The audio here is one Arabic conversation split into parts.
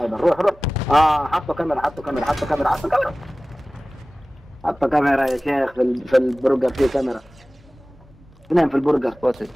روح روح. آه حطوا كاميرا حطوا كاميرا حطوا كاميرا حطوا كاميرا. حطوا كاميرا يا شيخ في, ال- في البرجر في كاميرا. اثنين في البرجر. بوتي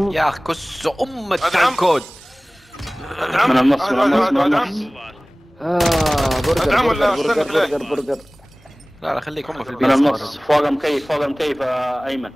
يا اخ كس أمك أدعم. الكود ادعم من النص، من النص، من. النص. آه برجر ولا برجر برجر؟ برجر. لا لا خليك هم في البيت. من النص. فوق المكيف فوق المكيف آه، أيمن؟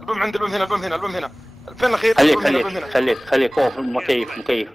ألبوم عند ألبوم هنا ألبوم هنا ألبوم هنا. فين الاخير خليك خليك خليك خليك فوق في المكيف مكيف.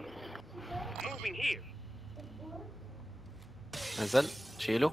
نزل. شيله.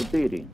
سبيري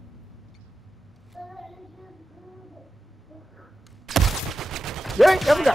يا ابدا